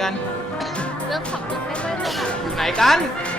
กัน เริ่มขับรถไม่ค่อยถนัดอยู่ไหนกัน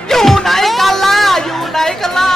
อยู่ไหนกันล่ะ อยู่ไหนกันล่ะ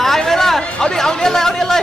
ตายไหมล่ะ เอาดิ เอาเนี้ยเลย เอาเนี้ยเลย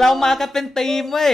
เลยเนี่ยเรามากันเป็นทีมเว้ย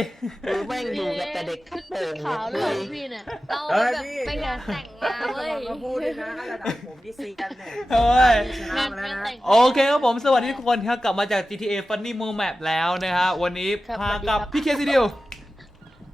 คือแม่งอยู่กับแต่เด็กชุดเติ่งขาวเลยพี่เนี่ยเราเฮ้ยแบบพี่ไปงานแต่งมาเว้ยมาพูดด้วยนะระดับผมที่ซีกันเนี่ยเฮ้ย ชนะงานมาแล้วงานนะแต่งโอเคครับผมสวัสดีทุกคนครับกลับมาจาก GTA Funny Mo Map แล้วนะฮะวันนี้ครับพาสวัสดีกับครับพี่เคซีดิว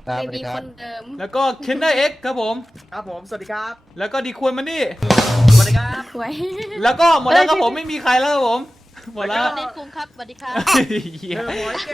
ครับไม่สวัสมีดีคครับนเดิมแล้วก็เคนเนอร์เอ็กครับผม ครับผม สวัสดีครับ แล้วก็ดีควรมานี่ สวัสดีครับไว้แล้วก็หมดแล้วครับผมไม่มีใครแล้วครับผม หมดแล้วเล่นคุ้มครับสวัสดีครับ เหี้ย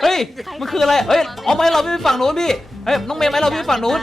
เฮ้ย มันคืออะไร เฮ้ยเอาไหมเราไม่ไปฝั่งนู้นพี่ เฮ้ย น้องเมย์ไหมเราไม่ไปฝั่งนู้น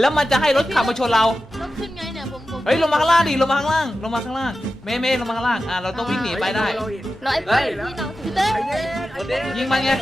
แล้วมันจะให้รถขับมาชนเราต้องขึ้นไงเนี่ยผมผมเฮ้ย ลงมาข้างล่างดิ ลงมาข้างล่าง ลงมาข้างล่าง เมย์เมย์ลงมาข้างล่าง อะ เราต้องวิ่งหนีไปได้เราเห็นร้อยเฮ้ปียที่เราถือเต้นไอ้เด็กไอ้เด็กยิงมันไง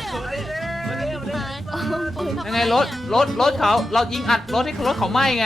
ไอ้เด็กไอ้เด็กยังไงรถรถ รถเขา เรายิงอัดรถให้รถเขาไหม้ไง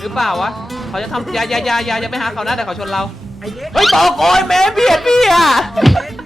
หรือเปล่าวะ เขาจะทำอย่าอย่าอย่าอย่าอย่าไปหาเขานะแต่เขาชนเรา ไอ้เด็กเฮ้ยตกโอยเมย์เบียดพี่อะไอ้เด็กพี่บิวลงมา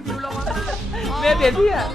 เมย์เบียดพี่อะ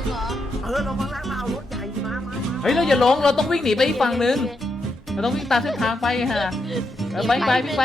เออลงมาล่างมาเอารถใหญ่มามามาเฮ้ยเราอย่าลงเราต้องวิ่งหนีไปอีกฝั่งนึงเราต้องวิ่งตามเส้นทางไปฮะเออไปไปวิ่งไป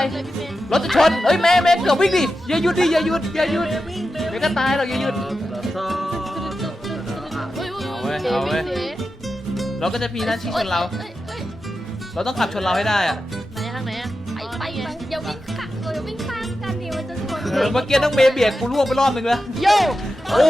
รถจะชนเอ้ยแม่แม่เกือบวิ่งดิอย่าหยุดดิอย่าหยุดอย่าหยุดเดี๋ยวก็ตายหรอกอย่าหยุดเอาเว้ยเอาเว้ยเราก็จะมีหน้าที่ชนเรา เราต้องขับชนเราให้ได้อะไหนทางไหนอะไปไปไปอย่าวิ่งข้างอย่าวิ่งข้างกันดิมันจะชนเออเมื่อกี้ต้องเมย์เบียดกูล่วงไปรอบหนึ่งแล้วโย่ โอ้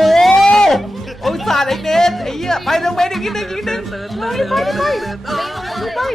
โอ้ยสาดไอ้เนสไอ้เหี้ยไปต้องเมย์อีกนิดนึงอีกนิดนึงเดินเดินเดินเดินเดิน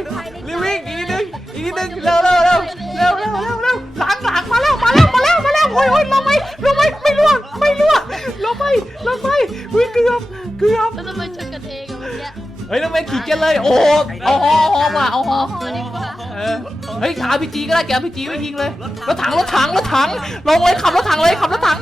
รีบวิ่งอีกนิดนึงอีกนิดนึงเร็วเร็วเร็วเร็วเร็วเร็วเร็วหลังหลังมาแล้วมาแล้วมาแล้วมาแล้วโอ้ยโอ้ยลงไปลงไปไม่ล่วงไม่ล่วงลงไปลงไปวิ่งเกือบเกือบแล้วทำไมชนกันเองอะเมื่อกี้เฮ้ยต้องเมย์ขี่เกียร์เลยโอ้โหเอาฮอฮอมาเอาฮออ๋อดีกว่า เออเฮ้ยอาพีจีก็ได้แกอาพีจีไม่ยิงเลยรถถังรถถังรถถังลงเลยขับรถถังเลยขับรถถัง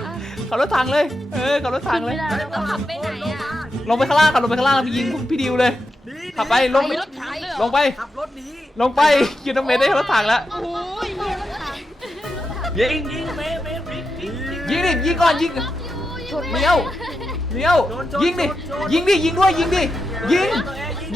ขับรถถังเลย เออขับรถถังเลยไม่ได้แล้วขับไปไหนอะลงไปข้างล่างขับลงไปข้างล่างแล้วไปยิงพี่ดิวเลยขับไปลงไป รถถังเลยเหรอลงไป ขับรถหนีลงไปกินน้ำเมย์ได้รถถังแล้ว โอ้ยรถถังยิงยิงเมย์เมย์ยิงดิยิงก่อนยิงเลี้ยวเลี้ยวยิงดิยิงดิยิงด้วยยิงดิยิง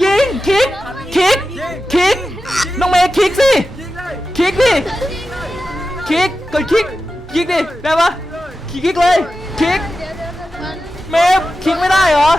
ยิงคิกคิกคิกน้องเมย์คิกสิยิงเลยคิกดิคิกกดคิกยิงดิได้ปะ คิกคิกเลยคิกมันเมย์คิกไม่ได้เหรอ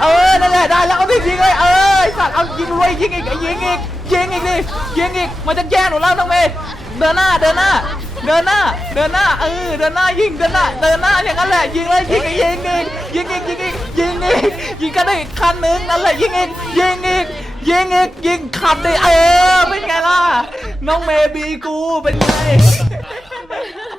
เออนั่นแหละได้แล้วเอาดิยิงเลยเออไอ้สัตว์เอายิงรวยยิงอีกยิงอีกยิงอีกดิยิงอีกมันจะแย่งหนูแล้วน้องเมย์เดินหน้าเดินหน้าเดินหน้าเดินหน้าเออเดินหน้ายิงเดินหน้าเดินหน้าอย่างนั้นแหละยิงเลยยิงอีกยิงอีกยิงอีกยิงอีกยิงอีกยิงกันได้อีกคันหนึงนั่นแหละยิงอีกยิงอีกยิงอีกยิงขับดิเออเป็นไงล่ะน้องเมย์บีกูเป็นไง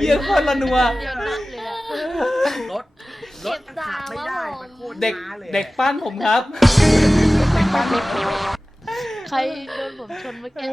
เยี่ยโคนละนัว เดี๋ยวนัดเลยอะ รถรถขับไม่ได้มันโคตรเด็กช้าเลยเด็กปั้นผมครับใครโดนผมชนเมื่อกี้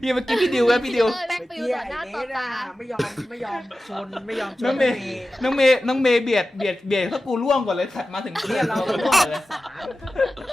เยี่ยเมื่อกี้พี่ดิวครับพี่ดิวแป้งไปอยู่ต่อหน้าต่อตาไม่ยอมไม่ยอมชนไม่ยอมชน้อนงเมย์ น้องเมย์น้องเมย์เบียดเบียดเบียดถ้ากูล่วงก่อนเลยถัดมาถึงเนี่เนี่ยยเราเราต้องล่วร้งองเลย สาร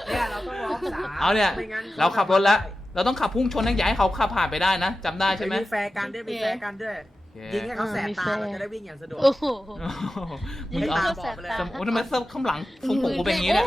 เนี่ยเราต้องร้องสารเอาเนี่ย ไม่งั้นเราขับรถแล้ว เราต้องขับพุ่งชนนะอย่าให้เขาขับผ่านไปได้นะจำได้ใช่ไหม มีแฟร์กันด้วยมีแฟร์กันด้วยโอ เคยิงให้เขาแสบตาเราจะได้วิ่งอย่างสะดวก โอ้โหโอ้โหมึยิงงเอาเข้าแสบตาสมมติทำไมเสื้อข้างหลังทรงผมกูเป็นอย่างนี้เนี่ย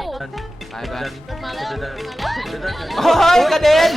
ไปไปมาแล้วมาแล้วเฮ้ยกระเด็น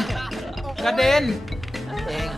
กระเด็น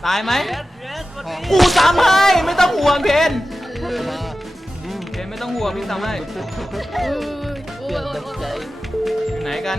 ตายไหมกูซ้ำให้ไม่ต้องห่วงเคนเคนไม่ต้องห่วงพี่ซ้ำให้โอ้ยโอ้ยโอ้ยโอ้ยอยู่ไหนกัน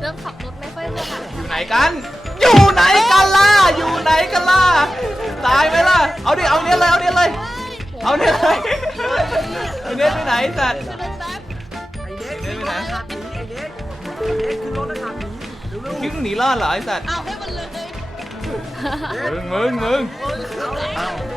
เริ่มขับรถไม่ค่อยถนัดอยู่ไหนกัน อยู่ไหนกันล่ะ อยู่ไหนกันล่ะ ตายไหมล่ะ เอาดิ เอาเนี้ยเลย เอาเนี้ยเลย เอาเนี้ยเลยเอาเนี้ยไปไหนสัตว์ขึ้นรถแป๊บไอ้เด็กคือรถขับหนีไอ้เด็กไอ้เด็กคือรถขับหนีเร็วๆคิดว่าหนีรอดเหรอไอ้สัตว์ เอาให้มันเลยมึงมึงมึง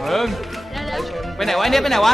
มึงเดี๋ยวเดี๋ยวไปไหนวะไอ้เนี้ยไปไหนวะ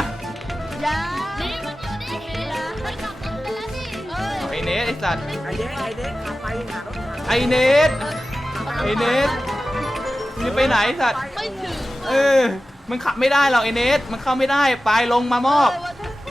ยานี่มันอยู่นี่มันขับรถไปแล้วนี่เอ้ยไอ้เนสไอ้สัตว์ไอ้เด็กไอ้เด็กขับ ไปหารถขับไอ้เนสไอ้เนสมึงจะไปไหนไอ้สัตว์ ไม่ถึงเออ มันขับไม่ได้หรอกไอ้เนสมันเข้าไม่ได้ ไปลงมามอบ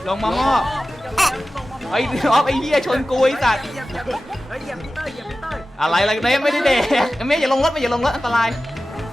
ลงมามอบ ไอ้ออฟไอ้เหี้ยชนกูไอ้สัตว์เหยียบเหยียบเฮ้ยเหยียบพี่เต้ยเหยียบพี่เต้ยอะไรอะไรเนสไม่ได้เด็กไอ้เมย์อย่าลงรถไปอย่าลงรถอันตราย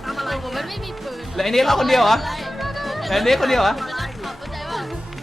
ทำอะไรผมมันไม่มีปืนแล้วไอ้เนทเราคนเดียวเหรอแล้วไอ้เนทคนเดียวเหรอเข้าใจว่า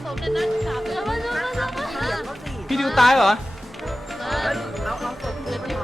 ผมจะนั่งถามแล้วว่าจะมาจะมาเสียบเขาสิพี่ดิวตายเหรอเอาเอาศพ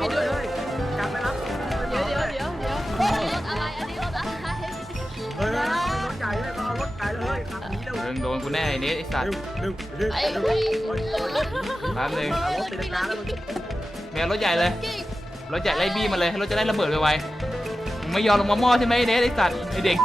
ไปเผาเลยกลับไปรับเดี๋ยวเดี๋ยวเดี๋ยวเดี๋ยวรถอะไร อันนี้รถอะไรเฮ้ยรถใหญ่เลยเอรถใหญ่เลยขับหนีเร็วเรื่องโดนกูแน่ไอ้เนทไอ้สัตว์เร็วเร็วไอ้เร็วไอ้แป๊บนึงรถติดกางแล้วมึงแม่รถใหญ่เลยรถใหญ่ไล่บี้มาเลยให้รถจะได้ระเบิดไวๆมึงไม่ยอมลงมาหม้อใช่ไหมไอ้เนทไอ้สัตว์ไอ้เด็ก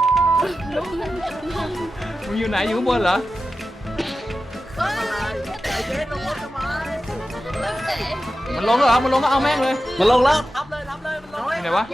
มึงอยู่ไหนอยู่ข้างบนเหรออะไรไอ้เจ๊ลงรถทำไม มันลงแล้วเหรอ มันลงก็เอาแม่งเลยมันลงแล้วรับเลยรับเลยมันลงไหนวะ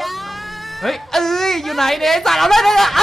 เฮ้ย เอ้ย อยู่ไหนเนี่ยไอ้สัตว์เอาได้เลยเอ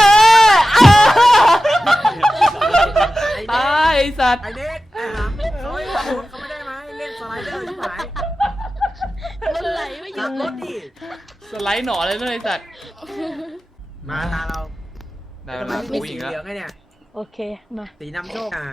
อเออตายไอ้สัตว์ ไอ้เด็กไอ้หางเขาไม่เขาไม่ได้ไหมเล่นสไลเดอร์ที่ไหนมันไหลไม่หยุขัดบรถดิ สไลด์หนอเลยนะไอ้สัตว์ มาตาเราได้เวลามีกูสีอีกเหแล้วลืองไงเนี่ย โอเค มา สีนำโชคอะ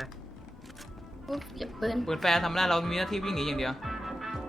ปุ๊บเก็บปืนปืนแฟร์ทำหน้าเรามีหน้าที่วิ่งหนีอย่างเดียว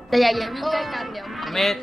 แต่อย่าอย่าวิ่งใกล้กันเดี๋ยวเมธ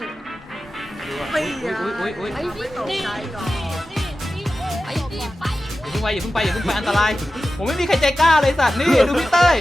ดูอะไม่อุ้ยอุ้ยอุ้ยอุ้ยไอ้ไม่ตกใจก่อนไปดิไปอย่าเพิ่งไปอย่าเพิ่งไปอย่าเพิ่งไปอันตราย ผมไม่มีใครใจกล้าเลยสัตว์นี่ดูพี่เต้ย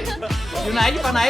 อยู่ไหนอยู่ฝั่งไหน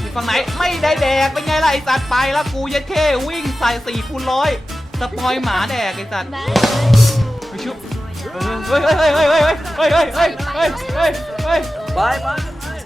อยู่ฝั่งไหนไม่ได้แดกเป็นไงล่ะไอ้สัตว์ไปแล้วกูยัดเข้วิ่งใส่สี่คูณร้อยสปอยหมาแดกไอ้สัตว์ได้ไปชุบเฮ้ยเฮ้ยเฮ้ยเฮ้ยเฮ้ยเฮ้ยเฮ้ยเฮ้ยเฮ้ยเฮ้ยเฮ้ยไปไป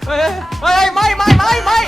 เฮ้ยเฮ้ยไม่ไม่ไม่ไม่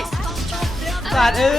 สัตว์เอ้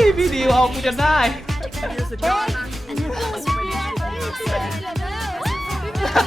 ยพี่ดิวเอากูจนได้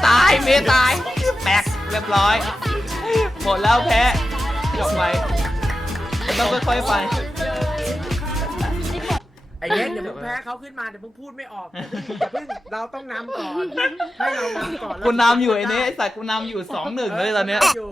ตายเมย์ตายแบกเรียบร้อยหมดแล้วแพ้จบไปต้องค่อยๆไป อ้เด็กเดี๋ยวมึงแพ้เขาขึ้นมาเดี๋ยวมึงพูดไม่ออกอย่าเพิ่งเราต้องนำก่อนให้เรานำก่อนกูนำอยู่ไอ้นี้ไอ้สัตว์กูนำอยู่สองหนึ่งเลยตอนเนี้ย อยู่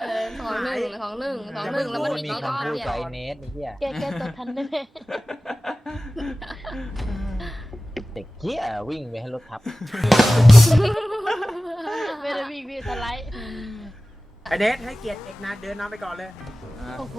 เออสองหนึ่งสองหนึ่งสองหนึ่งแล้วมันมีมีกี่ครอบำพูดเนี่ยกับไอ้เนสไอ้เหี้ยแกแกตัวทันได้ไหมเด็กเหี้ยวิ่งไปให้รถทับ ไม่ได้วิ่งวิ่งสไลด์ ไอ้เนสให้เกียรติเอกนะเดินนำไปก่อนเลย โอ้โห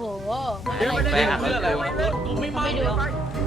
เดินไปเลยไปหาเดินไปเลยไม่ดู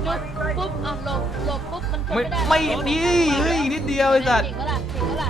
จุดปุ๊บอะหลบหลบปุ๊บมันไม่ไม่ได้ไม่ดีเฮ้ยนิดเดียวไอ้สัตว์เก่งก็ล่ะเก่งก็ล่ะ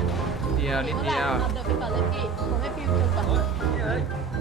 เดียวนิดเดียวเดินไปก่อนเลยพี่ผมให้พี่ชมก่อน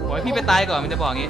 โอ้ยพี่ไปตายก่อนมันจะบอกงี้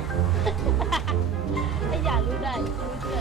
ถ้าอยากรู้ได้รู้เชื่อ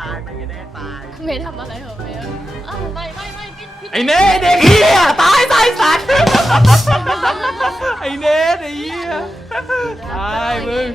ตายไปกันแน่ตายเมย์ทำอะไรเหรอเมย์อ้าวไม่ ไม่ไม่พี่พี่ไอ้เน่เด็กเฮียตายตายสัตว์ไอ้เน่ไอ้เฮียตายมึง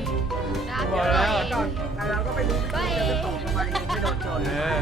บอกแล้วก่อนไอ้เราก็ไม่รู้ว่าจะตกลงมาเองไม่โดนชนเออ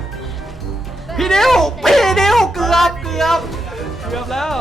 พี่ดิวพี่ดิวเกือบเกือบเกือบแล้ว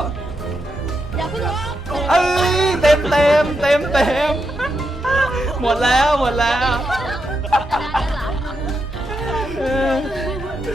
อย่าเพิ่งร้องเอ้ยเต็มเต็มเต็มเต็มหมดแล้วหมดแล้วเออปกติ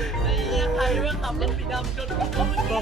ใส่เขาชุดนี้ไป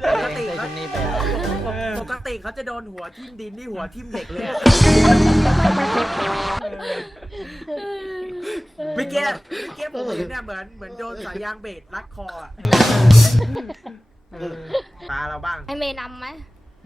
แล้วปกติเขาจะโดนหัวทิ่มดินนี่หัวทิ่มเด็กเลยอะเมื่อกี้เมื่อกี้ผมเห็นเนี่ยเหมือนเหมือนโดนสายยางเบรกรัดคออะตาเราบ้างให้เมย์นำไหม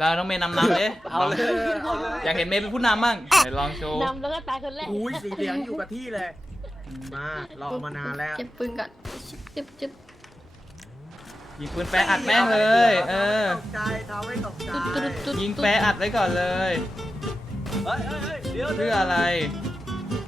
ดาวน้องเมย์นำนำเลยเอาเลยเอาเลย อยากเห็นเมย์เป็นผู้นำบ้างไหนลองโชว์นำแล้วก็ตายคนแรกอุ้ยสีเหลืองอยู่กับที่เลย มารอมานานแล้ว เก็บปืนก่อนจึ๊บจึ๊บ ยิงปืนแฟร์อัดแม่งเลย เออ ตกใจทำให้ตกใจยิงแฟร์อัดไว้ก่อนเลยเฮ้ยเฮ้ยเฮ้ยเดี๋ยวเพื่ออะไร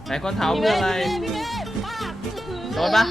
ไหนคนเท้าเพื่ออะไร พี่เมย์ป้าโดนปะ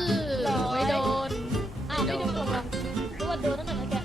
ไม่โดนอ้าวไม่โดนลงมาเพราะว่าโดนนั่นแหละแก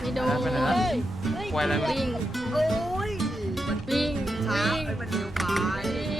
ไม่โดนไปไหนเฮ้ยเฮ้ยควายอะไรมึงวิ่งโอ้ยมันวิ่งช้าวิ่งเอ้ยมันเร็วไป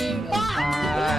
วิ่งป้าอ่า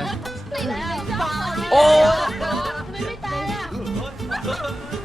ไม่แล้วป้าโอ้ ทำไมไม่ตายอะเฮ้ย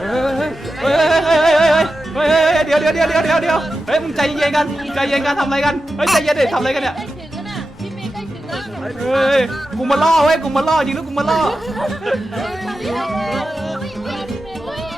เฮ้ยเฮ้ยเฮ้ยเฮ้เฮ้เดี๋ยวเดี๋ยวเดี๋ยวเดี๋ยวเดี๋ยวเดี๋ยวเฮ้ยมึงใจเย็นกันใจเย็นกันทำอะไรกันเฮ้ยใจเย็นเดิทำอะไรกันเนี่ยใกล้ถึงแล้วน่ะพี่เมย์ใกล้ถึงแล้วเฮ้ยกูมาล่อเว้ยกูมาล่อจริงแล้วกูมาล่อ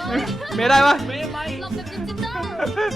เมย์เมย์ได้ปะลงเป็ดิจิตอล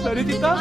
เดี๋ยวดิจิตอล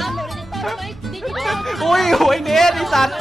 ดิจิตอลอุ้ยโอ้ยเนสไอสัตว์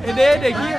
ไอเนสเด็กเด็กขี้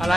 อะไร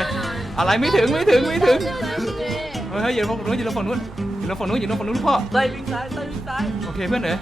อะไรไม่ถึงไม่ถึงไม่ถึงพี่เมย์เฮ้ยเฮ้ยอย่าลงฝั่งนู้นอย่าลงฝั่งนู้นอย่าลงฝั่งนู้นอย่าลงฝั่งนู้นพ่อเต้ยวิ่งซ้ายเต้ยวิ่งซ้ายโอเคเพื่อนเอ๋ย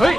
เฮ้ย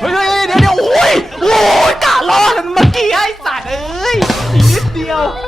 เฮ้ยเฮ้ยเดี๋ยวเดี๋ยวโอ้ยโอ้ยกะรอดมันเมื่อกี้ไอ้สัตว์เอ้ยอีกนิดเดียวอ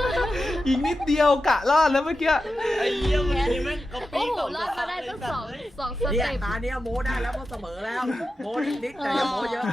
อีกนิดเดียวกะรอดแล้วเมื่อกี้ไอ้เหี้ยมันนี่แม่งเขาโอ้ปีโหก่อนรอดมาได้ตั้งสองสองสเนี่ยเต็ปตาเนี้ยโมได้แล้วเพราะเสมอแล้ว โมนิดๆแต่อย่าโมเยอะ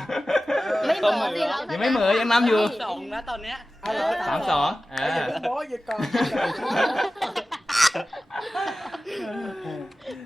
เออไม่เหมือนสิเรายังไม่เหมอยังนำอยู่ สองนะตอนเนี้ย เอาเหรอสามสองเอเอาอย่าอเพิ่งโมหยุดก่อน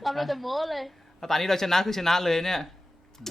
ตอนเราจะโม้เลยถ้าตอนนี้เราชนะคือชนะเลยเนี่ย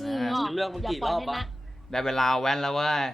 อืมอ่าเรื่องมึงกี่รอบปะ ได้เวลาแว้นแล้วเว้ย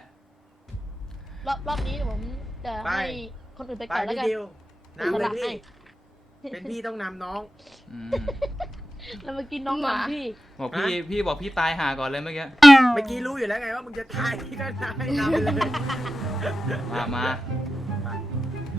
รอบรอบนี้เดี๋ยวผมจะให้คนอื่นไปไปก่อนแล้วพี่กันดิวสนำเลยละพี่ให้เป็นพี่ต้องนำน้องอืมแล้วเมื่อกี้น้องหมาพี่ บอกพี่ พี่บอกพี่ตายหาก่อนเลยเมื่อกี้ เมื่อกี้รู้อยู่แล้วไงว่ามึงจะทายพี่ก็ทายนำไปเลย มามา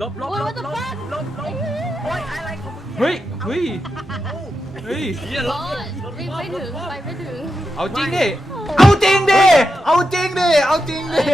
ลบลบลบลบลบลบโอ้ยอะไรของมึงนี่เฮ้ย เฮ้ยเอ้าเฮ้ยเหี้ยรโอ้ถยวิ่งไม่ถึง ไปไม่ถึงเอาจริงดิ เอาจริงดิ เอาจริงดิ เอาจริงดิ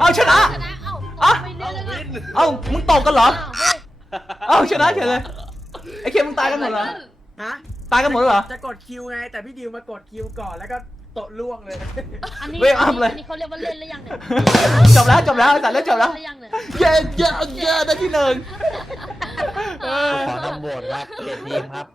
เอาชนะ ชนะ เอ้าอะไม่เลือกเลยวินเอามึงตกกันเหรอ อ้าวเฮ้ยเอาชนะเฉยเลย ไอ้เคมึงตายกันหมดเหรอ ฮะตายกันหมดเหรอ จะกดคิวไง แต่พี่ดิวมากดคิวก่อนแล้วก็ โตะล่วงเลย อันนี้เว้ยอัพเลย อันนี้เขาเรียกว่าเล่นหรือยังเนี่ยจบแล้วจบแล้วไอ้สัตว์เล่นจบแล้วเล่นหรือยังเนี่ยเย้เย้เย้ได้ที่หนึ่งเออขอนำโหวตครับเปลี่ยนทีมครับ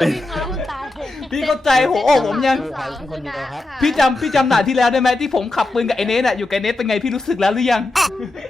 วิ่งมาแล้วมันตายพี่เข้าใจหัวอกผมยังใครเป็นคนเดียวครับ พี่จำพี่จำหนาที่แล้วได้ไหมที่ผมขับปืนกับไอ้เนสอะอยู่กับไอ้เนสเป็นไงพี่รู้สึกแล้วหรือยัง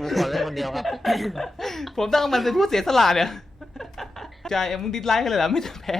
กูขอเล่นคนเดียวครับ ผมต้องเอามันเป็นผู้เสียสละเนี่ย ใจเอ็มมึงดิสไลค์กันเลยเหรอไม่จะแพ้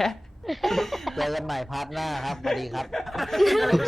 เจอกันใหม่พาร์ทหน้าครับสวัสดีครับ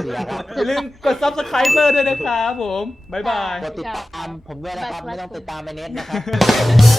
เสียครับ อย่าลืมกด subscribe ด้วยนะครับผม บ๊ายบาย กดติดตามผมด้วยนะครับ ไม่ต้องติดตามไอเน็ตนะครับ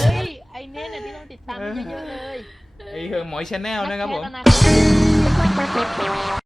เฮ้ย ไอเน่เนี่ยที่ต้องติดตามเยอะๆเลยไอ้เฮอหมอยชาแนลนะครับผมแอนาคต